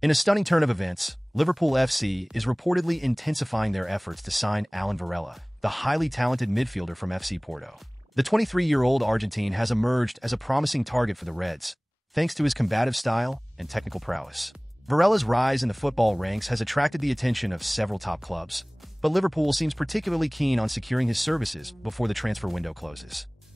In a stunning turn of events, Liverpool FC is reportedly intensifying their efforts to sign Alan Varela, the highly talented midfielder from FC Porto. The 23-year-old Argentine has emerged as a promising target for the Reds, thanks to his combative style and technical prowess. Varela's rise in the football ranks has attracted the attention of several top clubs, but Liverpool seems particularly keen on securing his services before the transfer window closes.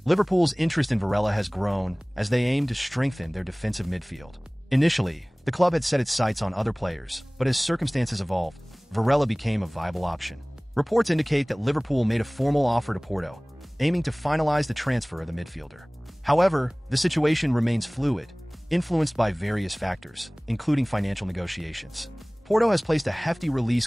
Liverpool's interest in Varela has grown as they aim to strengthen their defensive midfield. Initially, the club had set its sights on other players, but as circumstances evolved, Varela became a viable option. Reports indicate that Liverpool made a formal offer to Porto, aiming to finalize the transfer of the midfielder. However, the situation remains fluid, influenced by various factors, including financial negotiations. Porto has placed a hefty release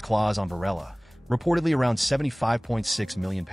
clause on Varela, reportedly around £75.6 million,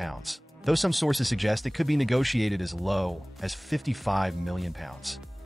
though some sources suggest it could be negotiated as low as £55 million.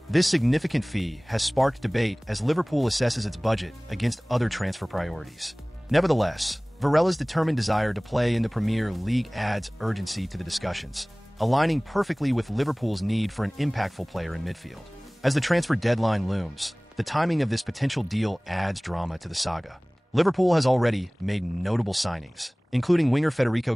This significant fee has sparked debate as Liverpool assesses its budget against other transfer priorities. Nevertheless, Varela's determined desire to play in the Premier League adds urgency to the discussions, aligning perfectly with Liverpool's need for an impactful player in midfield. As the transfer deadline looms, the timing of this potential deal adds drama to the saga. Liverpool has already made notable signings, including winger Federico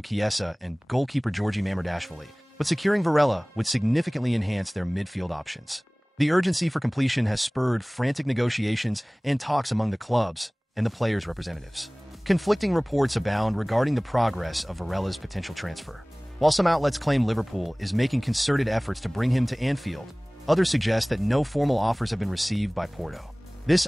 Chiesa and goalkeeper Georgi Mamardashvili, but securing Varela would significantly enhance their midfield options. The urgency for completion has spurred frantic negotiations and talks among the clubs and the players' representatives. Conflicting reports abound regarding the progress of Varela's potential transfer. While some outlets claim Liverpool is making concerted efforts to bring him to Anfield, others suggest that no formal offers have been received by Porto. This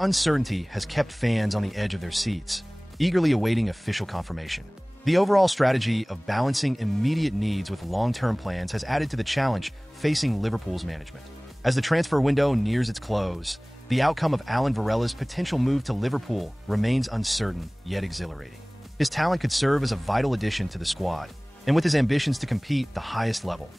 uncertainty has kept fans on the edge of their seats, eagerly awaiting official confirmation. The overall strategy of balancing immediate needs with long-term plans has added to the challenge facing Liverpool's management. As the transfer window nears its close, the outcome of Alan Varela's potential move to Liverpool remains uncertain yet exhilarating. His talent could serve as a vital addition to the squad, and with his ambitions to compete the highest level,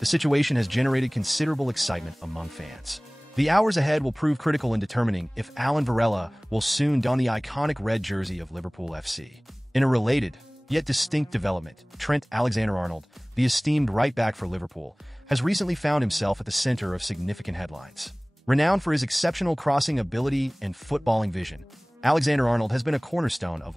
the situation has generated considerable excitement among fans. The hours ahead will prove critical in determining if Alan Varela will soon don the iconic red jersey of Liverpool FC. In a related, yet distinct development, Trent Alexander-Arnold, the esteemed right-back for Liverpool, has recently found himself at the center of significant headlines. Renowned for his exceptional crossing ability and footballing vision, Alexander-Arnold has been a cornerstone of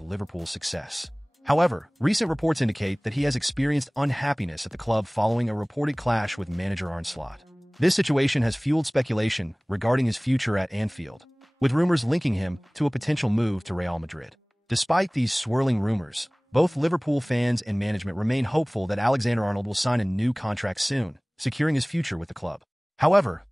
Liverpool's success. However, recent reports indicate that he has experienced unhappiness at the club following a reported clash with manager Arne Slot. This situation has fueled speculation regarding his future at Anfield, with rumors linking him to a potential move to Real Madrid. Despite these swirling rumors, both Liverpool fans and management remain hopeful that Alexander-Arnold will sign a new contract soon, securing his future with the club. However,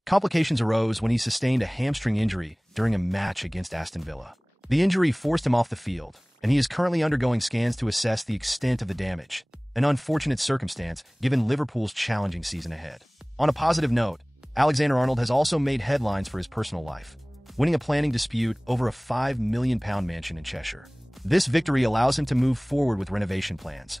complications arose when he sustained a hamstring injury during a match against Aston Villa. The injury forced him off the field, and he is currently undergoing scans to assess the extent of the damage, an unfortunate circumstance given Liverpool's challenging season ahead. On a positive note, Alexander-Arnold has also made headlines for his personal life, winning a planning dispute over a £5 million mansion in Cheshire. This victory allows him to move forward with renovation plans,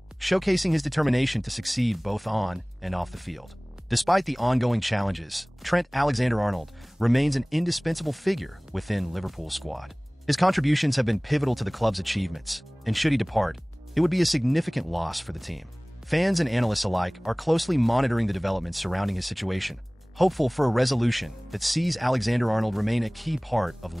showcasing his determination to succeed both on and off the field. Despite the ongoing challenges, Trent Alexander-Arnold remains an indispensable figure within Liverpool's squad. His contributions have been pivotal to the club's achievements, and should he depart, it would be a significant loss for the team. Fans and analysts alike are closely monitoring the developments surrounding his situation, hopeful for a resolution that sees Alexander-Arnold remain a key part of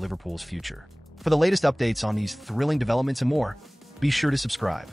Liverpool's future. For the latest updates on these thrilling developments and more, be sure to subscribe.